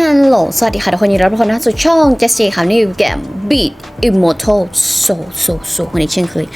ฮัลโหล สวัสดีค่ะทุกคนยินดีต้อนรับทุกคนนะสู่ช่อง j e s s i ค่ะนี่คือเกม Beat Immortal So So So วันนี้เช่นเคย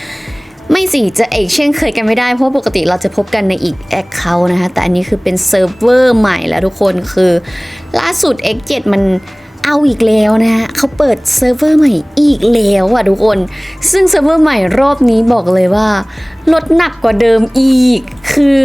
ไม่สิจะเอกเช่นเคยกันไม่ได้ เพราะปกติเราจะพบกันในอีกแอคเคาท์นะคะ แต่อันนี้คือเป็นเซิร์ฟเวอร์ใหม่แล้วทุกคนคือล่าสุด X7 มันเอาอีกแล้วนะฮะเขาเปิดเซิร์ฟเวอร์ใหม่อีกแล้วอะทุกคน ซึ่งเซิร์ฟเวอร์ใหม่รอบนี้บอกเลยว่า ลดหนักกว่าเดิมอีก คือ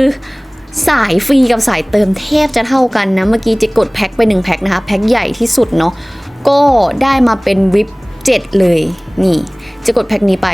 สายฟรีกับสายเติมแทบจะเท่ากันนะ เมื่อกี้จะกดแพ็คไป1แพ็คนะคะ แพ็คใหญ่ที่สุดเนาะ ก็ได้มาเป็นวิป7เลย นี่ จะกดแพ็คนี้ไป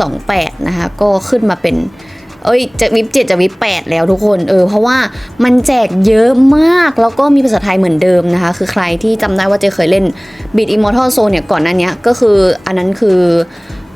328 นะคะ ก็ขึ้นมาเป็น เอ้ย จะวิป7จะวิป8แล้วทุกคน เออ เพราะว่ามันแจกเยอะมาก แล้วก็มีภาษาไทยเหมือนเดิมนะคะ คือใครที่จำได้ว่าเจเคยเล่น Beat Immortal Zone เนี่ย ก่อนหน้านี้ก็คืออันนั้นคือ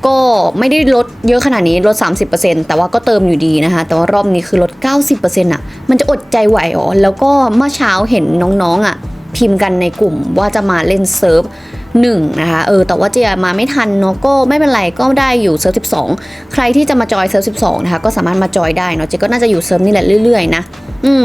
ก็ไม่ได้ลดเยอะขนาดนี้ลด 30%แต่ว่าก็เติมอยู่ดีนะคะ แต่ว่ารอบนี้คือลด 90%อะ มันจะอดใจไหวอ๋อแล้วก็เมื่อเช้าเห็นน้องๆอะพิมพ์กันในกลุ่มว่าจะมาเล่นเซิร์ฟหนึ่งนะคะเออแต่ว่าเจียมาไม่ทันเนาะก็ไม่เป็นไรก็ได้อยู่เซิร์ฟ12ใครที่จะมาจอยเซิร์ฟ12นะคะก็สามารถมาจอยได้เนาะเจก็น่าจะอยู่เซิร์ฟนี่แหละเรื่อยๆนะอืม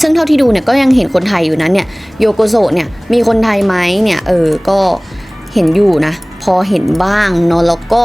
ซึ่งเท่าที่ดูเนี่ยก็ยังเห็นคนไทยอยู่นะเนี่ยโยโกโซเนี่ยมีคนไทยไหมเนี่ยเออก็เห็นอยู่นะ พอเห็นบ้างเนาะแล้วก็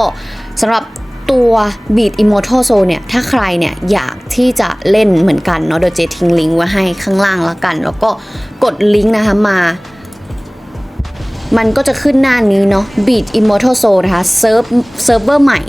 สำหรับตัว Beat Immortal Soul เนี่ย ถ้าใครเนี่ย อยากที่จะเล่นเหมือนกันเนาะเดี๋ยวเจทิ้งลิงก์ไว้ให้ข้างล่างแล้วกัน แล้วก็กดลิงก์นะคะมา มันก็จะขึ้นหน้านี้เนาะ Beat Immortal Soul นะคะเซิร์ฟเซิร์ฟเวอร์ใหม่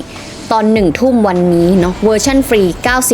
ตอน1ทุ่มวันนี้เนาะเวอร์ชันฟรี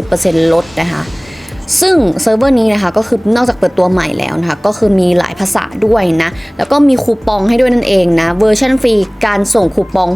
90%ลดนะคะ ซึ่งเซิร์ฟเวอร์นี้นะคะก็คือนอกจากเปิดตัวใหม่แล้วนะคะก็คือมีหลายภาษาด้วยนะ แล้วก็มีคูปองให้ด้วยนั่นเองนะ เวอร์ชันฟรีการส่งคูปอง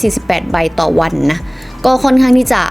648 ใบต่อวันนะ ก็ค่อนข้างที่จะ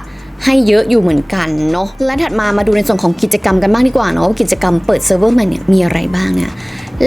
ให้เยอะอยู่เหมือนกันเนาะและถัดมามาดูในส่วนของกิจกรรมกันบ้างดีกว่าเนาะว่ากิจกรรมเปิดเซิร์ฟเวอร์ใหม่เนี่ยมีอะไรบ้างเนี่ย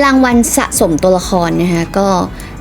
รางวัลสะสมตัวละครนะคะก็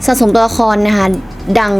สะสมตัวละครนะคะดัง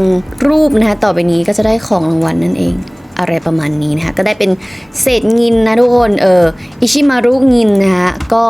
รูปนะคะต่อไปนี้ก็จะได้ของรางวัลนั่นเอง อะไรประมาณนี้นะคะก็ได้เป็นเศษงินนะทุกคนเอออิชิมารุงินนะคะก็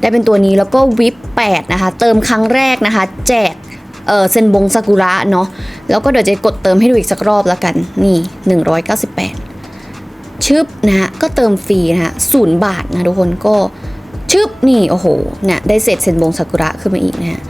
ได้เป็นตัวนี้แล้วก็วิป8นะคะเติมครั้งแรกนะคะ แจกเออเซนบงซากุระเนาะแล้วก็เดี๋ยวจะกดเติมให้ดูอีกสักรอบแล้วกันนี่ 198 ชึบนะฮะก็เติมฟรีนะฮะศูนย์บาทนะทุกคนก็ชึบนี่โอ้โหเนี่ยได้เศษเซนบงซากุระขึ้นมาอีกนะฮะ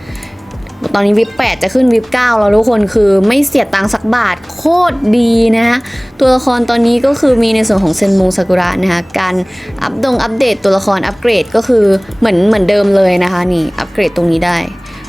ตอนนี้วิป8จะขึ้นวิป9แล้วทุกคนคือไม่เสียตังค์สักบาทโคตรดีนะฮะตัวละครตอนนี้ก็คือมีในส่วนของเซนมูซากุระนะคะการอัปดงอัปเดตตัวละครอัปเกรดก็คือเหมือนเหมือนเดิมเลยนะคะนี่อัปเกรดตรงนี้ได้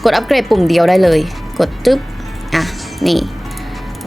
กดอัปเกรดปุ่มเดียวได้เลย กดตึ๊บอะนี่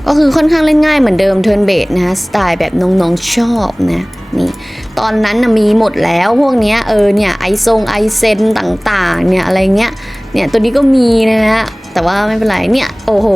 ก็คือค่อนข้างเล่นง่ายเหมือนเดิมเทิร์นเบสนะฮะสไตล์แบบน้องๆชอบนะนี่ตอนนั้นนะมีหมดแล้วพวกเนี้ยเออเนี่ยไอซงไอเซนต่างๆเนี่ยอะไรเงี้ย เนี่ยตัวนี้ก็มีนะฮะแต่ว่าไม่เป็นไรเนี่ยโอ้โห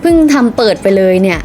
เพิ่งทำเปิดไปเลยเนี่ย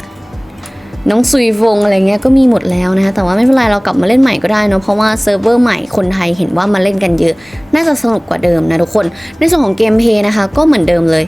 น้องซุยฟงอะไรเงี้ยก็มีหมดแล้วนะคะแต่ว่าไม่เป็นไรเรากลับมาเล่นใหม่ก็ได้เนอะเพราะว่าเซิร์ฟเวอร์ใหม่คนไทยเห็นว่ามาเล่นกันเยอะ น่าจะสนุกกว่าเดิมนะทุกคน ในส่วนของเกมเพย์นะคะ ก็เหมือนเดิมเลย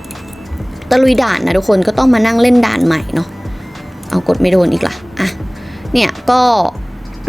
ตะลุยด่านนะทุกคนก็ต้องมานั่งเล่นด่านใหม่เนาะเอากดไม่โดนอีกละอะเนี่ยก็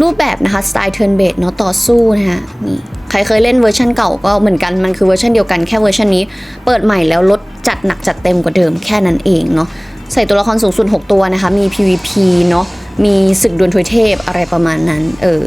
รูปแบบนะคะสไตล์เทิร์นเบสเนาะต่อสู้นะคะนี่ ใครเคยเล่นเวอร์ชันเก่าก็เหมือนกันมันคือเวอร์ชันเดียวกันแค่เวอร์ชันนี้ เปิดใหม่แล้วลดจัดหนักจัดเต็มกว่าเดิมแค่นั้นเองเนาะใส่ตัวละครสูงสุด 6 ตัวนะคะ มี PVP เนาะมีศึกดวลทวยเทพอะไรประมาณนั้น เออ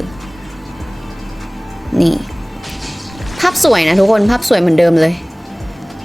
นี่ ภาพสวยนะทุกคนภาพสวยเหมือนเดิมเลย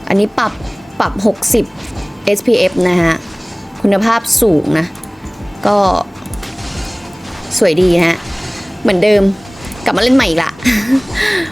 อันนี้ปรับปรับ 60 SPF นะฮะ คุณภาพสูงนะ ก็สวยดีนะฮะ เหมือนเดิมกลับมาเล่นใหม่อีกละ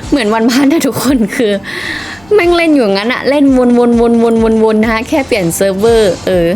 เหมือนวันพันนะทุกคนคือแม่งเล่นอยู่งั้นอะเล่นวนวนวนวนวนวนนะฮะแค่เปลี่ยนเซิร์ฟเวอร์เออ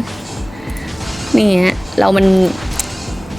นี่ฮะเรามัน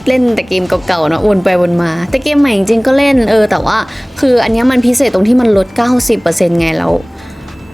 เล่นแต่เกมเก่าๆเนาะวนไปวนมา แต่เกมใหม่จริงๆก็เล่นเออแต่ว่า คืออันนี้มันพิเศษตรงที่มันลด 90%ไงแล้ว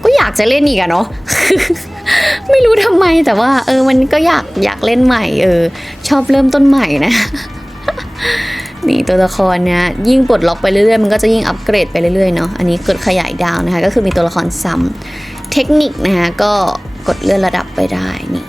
ก็อยากจะเล่นอีกอะเนาะไม่รู้ทำไมแต่ว่า เออมันก็อยากอยากเล่นใหม่ เออ ชอบเริ่มต้นใหม่นะ นี่ตัวละครนี่ยยิ่งปลดล็อกไปเรื่อยๆมันก็จะยิ่งอัปเกรดไปเรื่อยๆเนาะอันนี้กดขยายดาวนะคะก็คือมีตัวละครซ้ำเทคนิคนะคะก็กดเลื่อนระดับไปได้นี่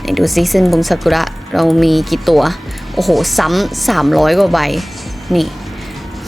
ไหนดูซิเซนบุงซากุระเรามีกี่ตัว โอ้โห ซ้ำสามร้อยกว่าใบนี่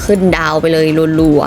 ขึ้นดาวไปเลยรัว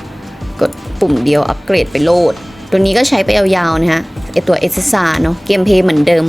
ๆกดปุ่มเดียวอัปเกรดไปโลด ตัวนี้ก็ใช้ไปยาวๆนะฮะไอตัวเอสซาเนาะเกมเพย์เหมือนเดิม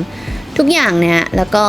ทุกอย่างนะฮะแล้วก็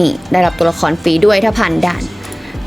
นี่ได้รับตัวละครฟรีด้วยถ้าผ่านด่าน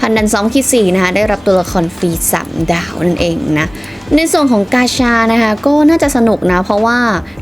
ผ่านด่านสองขีดสี่นะคะได้รับตัวละครฟรีสามดาวนั่นเองนะในส่วนของกาชานะคะก็น่าจะสนุกนะ เพราะว่า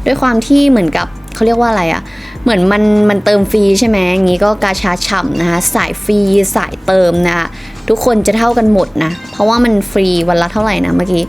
ด้วยความที่เหมือนกับเขาเรียกว่าอะไรอะ่ะเหมือนมันมันเติมฟรีใช่ไหมอย่างนี้ก็กาชาฉ่ำนะคะสายฟรีสายเติมนะคะทุกคนจะเท่ากันหมดนะ เพราะว่ามันฟรีวันละเท่าไหร่นะเมื่อกี้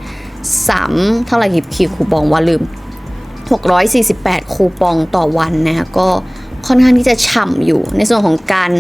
สามเท่าไหร่กี่คิวคูปองว่าลืม 648 คูปองต่อวันนะคะก็ค่อนข้างที่จะฉ่ำอยู่ในส่วนของการ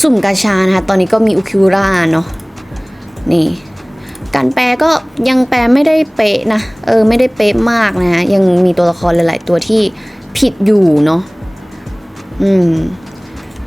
สุ่มกาชานะคะตอนนี้ก็มีอุคิวราเนาะนี่การแปลก็ยังแปลไม่ได้เป๊ะนะ เออไม่ได้เป๊ะมากนะฮะยังมีตัวละครหลาย ๆ ตัวที่ผิดอยู่เนาะอืม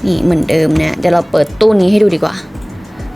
นี่เหมือนเดิมนะเดี๋ยวเราเปิดตู้นี้ให้ดูดีกว่า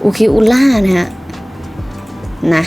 อุคิอุล่านะฮะนะ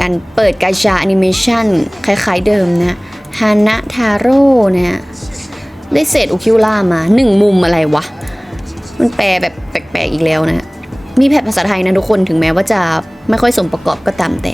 การเปิดกาชาแอนิเมชันคล้าย ๆ เดิมนะฮานะทาโร่นะฮะได้เศษอุคิวล่ามาหนึ่งมุมอะไรวะ มันแปลแบบแปลกๆอีกแล้วนะ มีแพทภาษาไทยนะทุกคนถึงแม้ว่าจะไม่ค่อยสมประกอบก็ตามแต่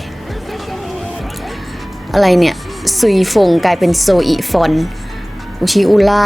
อะไรเนี่ยซุยฟงกลายเป็นโซอิฟอนอุชิอุล่า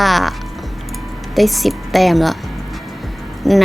ได้สิบแต้มแล้ว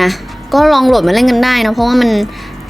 นะก็ลองโหลดมาเล่นกันได้นะ เพราะว่ามัน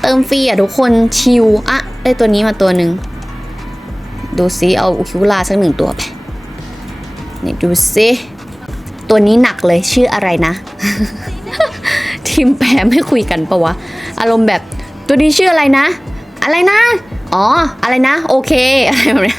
เติมฟรีอะทุกคนชิวอะได้ตัวนี้มาตัวหนึ่งดูซิเอาอุคิอุล่าสักหนึ่งตัวไปนี่ดูซิตัวนี้หนักเลยชื่ออะไรนะ ทีมแปรไม่คุยกันปะวะ อารมณ์แบบตัวนี้ชื่ออะไรนะ อะไรนะ อ๋อ อะไรนะ โอเค อะไรแบบนี้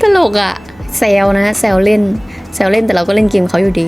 ตลกอะแซวนะแซวเล่นแซวเล่นแต่เราก็เล่นเกมเขาอยู่ดี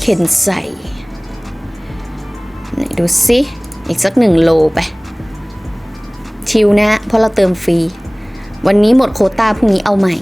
เข็นใส่ไหนดูสิอีกสักหนึ่งโลไป ชิวนะ เพราะเราเติมฟรี วันนี้หมดโคต้าพรุ่งนี้เอาใหม่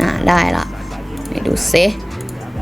อ่าได้ละไหนดูซิ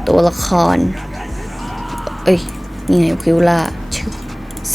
ตัวละคร เอ้ยนี่ไงคิวล่า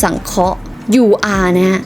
สังเคราะห์ UR นะฮะ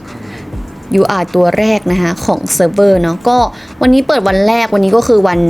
UR ตัวแรกนะคะของเซิร์ฟเวอร์เนาะก็วันนี้เปิดวันแรกวันนี้ก็คือวัน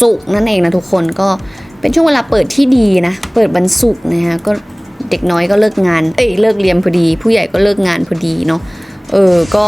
ศุกร์นั่นเองนะทุกคนก็เป็นช่วงเวลาเปิดที่ดีนะ เปิดวันศุกร์นะฮะก็เด็กน้อยก็เลิกงาน เอ้ยเลิกเรียนพอดี ผู้ใหญ่ก็เลิกงานพอดีเนาะเออก็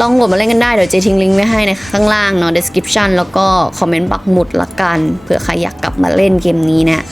ลองโหลดมาเล่นกันได้ เดี๋ยวเจทิ้งลิงก์ไว้ให้ในข้างล่างเนาะ description แล้วก็คอมเมนต์ปักหมุดละกันเผื่อใครอยากกลับมาเล่นเกมนี้นะ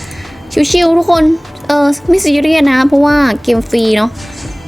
ชิวๆทุกคน เออไม่ซีเรียสนะ เพราะว่าเกมฟรีเนาะ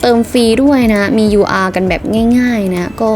เติมฟรีด้วยนะ มี UR กันแบบง่ายๆนะ ก็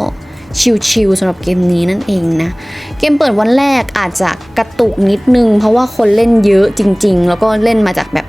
ชิวๆสำหรับเกมนี้นั่นเองนะ เกมเปิดวันแรกอาจจะกระตุกนิดนึง เพราะว่าคนเล่นเยอะจริง ๆ แล้วก็เล่นมาจากแบบ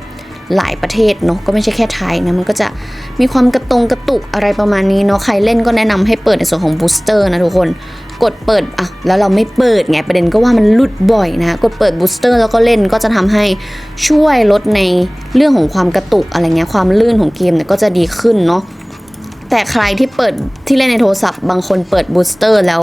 หลายประเทศเนาะก็ไม่ใช่แค่ไทยนะมันก็จะมีความกระตรงกระตุกอะไรประมาณนี้เนาะใครเล่นก็แนะนำให้เปิดในส่วนของบูสเตอร์นะทุกคนกดเปิดอะแล้วเราไม่เปิดไงประเด็นก็ว่ามันหลุดบ่อยนะกดเปิดบูสเตอร์แล้วก็เล่นก็จะทำให้ช่วยลดในเรื่องของความกระตุกอะไรเงี้ยความลื่นของเกมเนี่ยก็จะดีขึ้นเนาะแต่ใครที่เปิดที่เล่นในโทรศัพท์บางคนเปิดบูสเตอร์แล้ว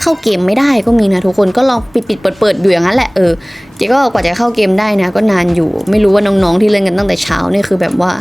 เข้าเกมไม่ได้ก็มีนะทุกคนก็ลองปิดปิดเปิดเปิดอยู่อย่างนั้นแหละเออเจ๊ก็กว่าจะเข้าเกมได้นะ ก็นานอยู่ไม่รู้ว่าน้องๆที่เล่นกันตั้งแต่เช้านี่คือแบบว่า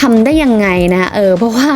ทำได้ยังไงนะเออเพราะว่า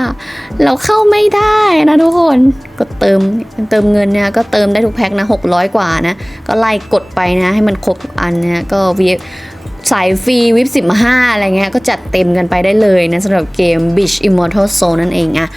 เราเข้าไม่ได้นะทุกคนก็เติมเติมเงินนี่ยก็เติมได้ทุกแพ็คนะ600 กว่านะ ก็ไล่กดไปนะ ให้มันครบอันนะก็วี สายฟรีวิปสิบห้าอะไรเงี้ยก็จัดเต็มกันไปได้เลยนะสำหรับเกม Beach Immortal Zone นั่นเองอะ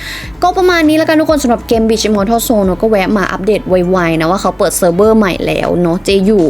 ก็ประมาณนี้แล้วกันทุกคนสำหรับเกม Beach Immortal Zone เนอะก็แวะมาอัปเดตไวๆนะว่าเขาเปิดเซิร์ฟเวอร์ใหม่แล้วเนาะเจอยู่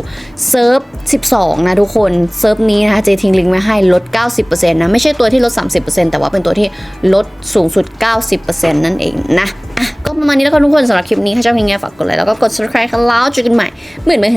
เซิร์ฟ 12 นะทุกคนเซิร์ฟนี้นะคะเจทิ้งลิงก์ไว้ให้ลด 90%นะไม่ใช่ตัวที่ลด 30%แต่ว่าเป็นตัวที่ลดสูงสุด 90%นั่นเองนะอะก็ประมาณนี้แล้วกันทุกคนสำหรับคลิปนี้ถ้าชอบยังไงฝากกดไลค์แล้วก็กด subscribe กันแล้วเจอกันใหม่เหมือนเมื่อ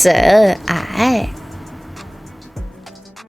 เจออ่า